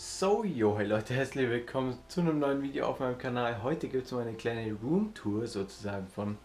So, yo, hey Leute, herzlich willkommen zu einem neuen Video auf meinem Kanal. Heute gibt es mal eine kleine Roomtour sozusagen von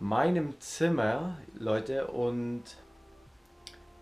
meinem Zimmer, Leute. Und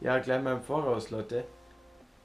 ja, gleich mal im Voraus, Leute.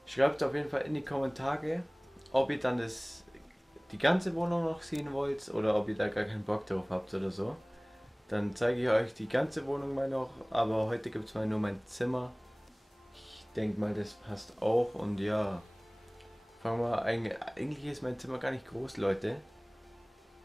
Schreibt auf jeden Fall in die Kommentare, ob ihr dann das, die ganze Wohnung noch sehen wollt oder ob ihr da gar keinen Bock drauf habt oder so. Dann zeige ich euch die ganze Wohnung mal noch, aber heute gibt es mal nur mein Zimmer. Ich denke mal, das passt auch und ja. Fangen wir eigentlich, eigentlich ist mein Zimmer gar nicht groß, Leute.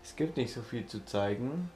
Es gibt nicht so viel zu zeigen.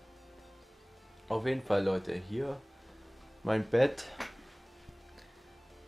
Auf jeden Fall, Leute, hier mein Bett.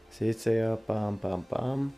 Seht ihr ja, bam, bam, bam.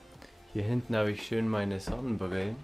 Hier hinten habe ich schön meine Sonnenbrillen.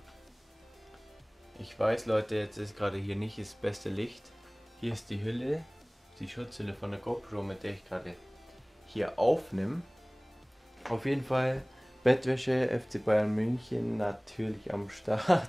Ich weiß, Leute, jetzt ist gerade hier nicht das beste Licht. Hier ist die Hülle, die Schutzhülle von der GoPro, mit der ich gerade hier aufnehme. Auf jeden Fall Bettwäsche, FC Bayern München natürlich am Start.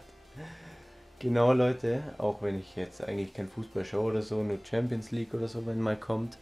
genau Leute, auch wenn ich jetzt eigentlich kein Fußball schaue oder so, nur Champions League oder so, wenn mal kommt.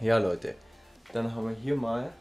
Ja Leute, dann haben wir hier mal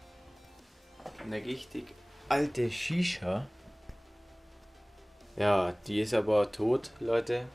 eine richtig alte Shisha. Ja, die ist aber tot, Leute.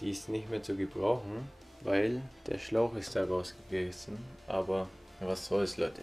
Die ist nicht mehr zu gebrauchen, weil der Schlauch ist da rausgegessen. Aber was soll's, Leute.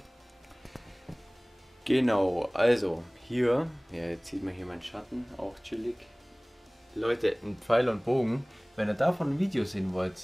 Genau, also hier, ja, jetzt sieht man hier meinen Schatten, auch chillig. Leute, ein Pfeil und Bogen, wenn ihr davon ein Video sehen wollt,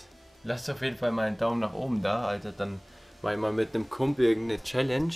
lasst auf jeden Fall mal einen Daumen nach oben da, Alter, dann mal mal mit einem Kumpel irgendeine Challenge.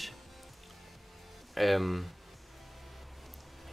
Ähm,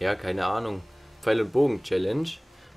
ja, keine Ahnung, Pfeil und Bogen Challenge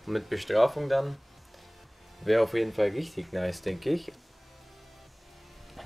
und mit Bestrafung dann wäre auf jeden Fall richtig nice, denke ich.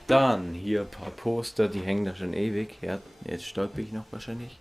Dann hier ein paar Poster, die hängen da schon ewig. Ja, jetzt stolper ich noch wahrscheinlich.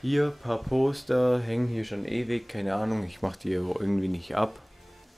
Hier ein paar Poster hängen hier schon ewig. Keine Ahnung, ich mache die irgendwie nicht ab.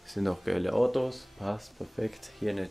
Sind auch geile Autos. Passt perfekt. Hier eine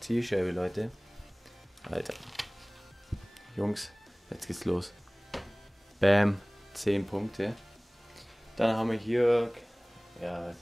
Zielscheibe, Leute. Alter. Jungs, jetzt geht's los. Bam. 10 Punkte. Dann haben wir hier ja,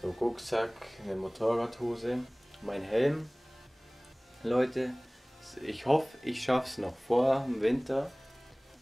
so Rucksack, eine Motorradhose, mein Helm, Leute. Ich hoffe, ich schaffe es noch vor dem Winter.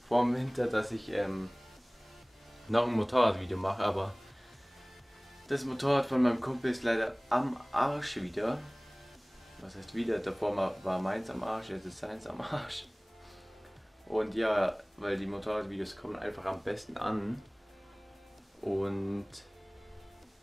Vor dem Winter, dass ich ähm, noch ein Motorradvideo mache, aber das Motorrad von meinem Kumpel ist leider am Arsch wieder. Was heißt wieder? Davor war meins am Arsch, jetzt ist seins am Arsch. Und ja, weil die Motorradvideos kommen einfach am besten an. Und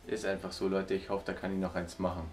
ist einfach so, Leute. Ich hoffe, da kann ich noch eins machen.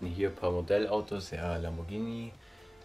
Hier ein paar Modellautos, ja, Lamborghini,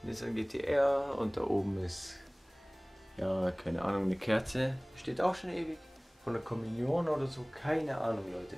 Nissan GTR und da oben ist, ja, keine Ahnung, eine Kerze. Steht auch schon ewig. Von der Kommunion oder so, keine Ahnung, Leute.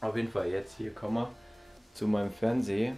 Auf jeden Fall, jetzt hier kommen wir zu meinem Fernseher.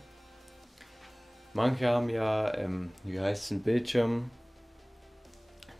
Manche haben ja, ähm, wie heißt es, ein Bildschirm,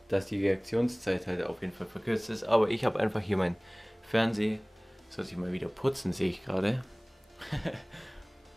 dass die Reaktionszeit halt auf jeden Fall verkürzt ist. Aber ich habe einfach hier mein Fernseher, soll ich mal wieder putzen, sehe ich gerade.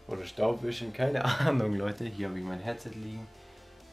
oder Staubwischen, keine Ahnung, Leute. Hier habe ich mein Headset liegen,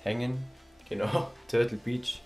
hängen. Genau, Turtle Beach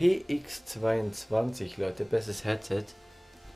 PX22, Leute, bestes Headset.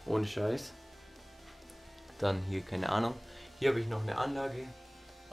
Ohne Scheiß. Dann hier, keine Ahnung. Hier habe ich noch eine Anlage.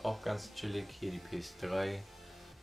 Auch ganz chillig. Hier die PS3.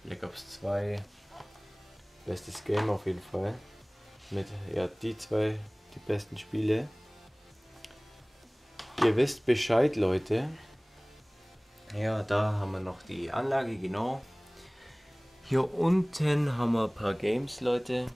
Black Ops 2. Bestes Game auf jeden Fall. Mit, ja, die zwei, die besten Spiele. Ihr wisst Bescheid, Leute. Ja, da haben wir noch die Anlage, genau. Hier unten haben wir ein paar Games, Leute.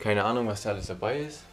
Keine Ahnung, was da alles dabei ist.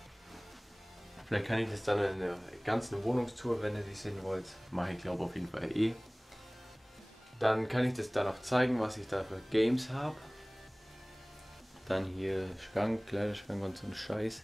Vielleicht kann ich das dann in der ganzen Wohnungstour, wenn ihr die sehen wollt, mache ich glaube auf jeden Fall eh. Dann kann ich das da noch zeigen, was ich da für Games habe. Dann hier Schrank, Kleiderschrank und so ein Scheiß.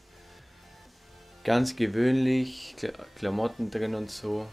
Ganz gewöhnlich, Klamotten drin und so.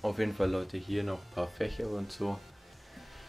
Auf jeden Fall, Leute, hier noch ein paar Fächer und so.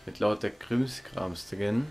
Mit lauter Krimskrams drin.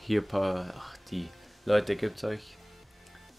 Hier ein paar, ach die, Leute, gibt's euch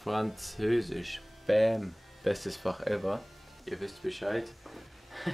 Französisch. Bam, bestes Fach ever. Ihr wisst Bescheid.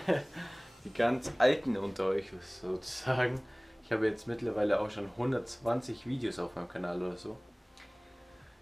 die ganz Alten unter euch sozusagen. Ich habe jetzt mittlerweile auch schon 120 Videos auf meinem Kanal oder so.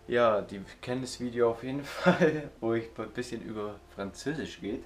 Ja, die kennen das Video auf jeden Fall, wo ich ein bisschen über Französisch geht.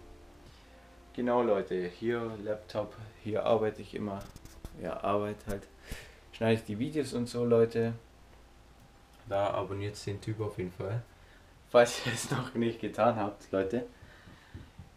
Genau Leute, hier Laptop, hier arbeite ich immer, ja Arbeit halt. schneide ich die Videos und so, Leute. Da abonniert den Typ auf jeden Fall. Falls ihr es noch nicht getan habt, Leute.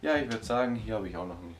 Ja, ich würde sagen, hier habe ich auch noch ein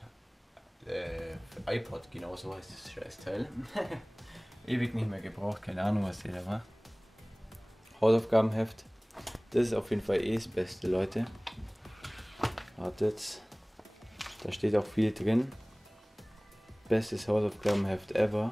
äh, iPod, genau so heißt das Scheißteil. Ewig nicht mehr gebraucht, keine Ahnung, was der da macht. Hausaufgabenheft. Das ist auf jeden Fall eh das Beste, Leute. Wartet. Da steht auch viel drin. Bestes Hausaufgabenheft ever.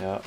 Ja.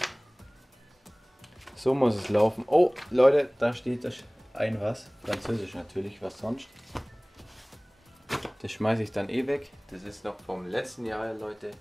So muss es laufen. Oh, Leute, da steht das ein was. Französisch natürlich, was sonst. Das schmeiße ich dann eh weg. Das ist noch vom letzten Jahr, Leute.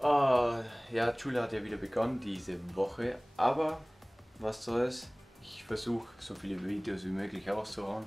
Oh, ja, Schule hat ja wieder begonnen diese Woche. Aber was soll's. Ich versuche so viele Videos wie möglich auszuhauen,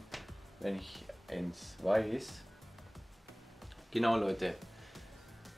wenn ich eins weiß. Genau, Leute.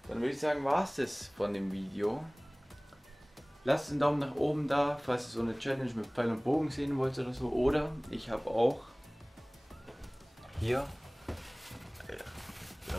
Dann würde ich sagen, war es das von dem Video. Lasst einen Daumen nach oben da, falls ihr so eine Challenge mit Pfeil und Bogen sehen wollt oder so. Oder ich habe auch hier,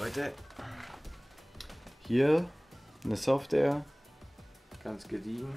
Leute, hier eine Software, ganz gediegen.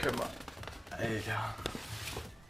Können wir, Alter,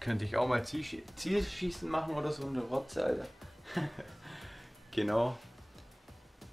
könnte ich auch mal Zielschießen machen oder so eine Rotze, Alter. genau.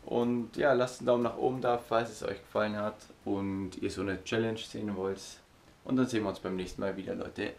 Und ja, lasst einen Daumen nach oben da, falls es euch gefallen hat und ihr so eine Challenge sehen wollt. Und dann sehen wir uns beim nächsten Mal wieder, Leute.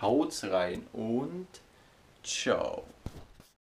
Haut's rein und ciao.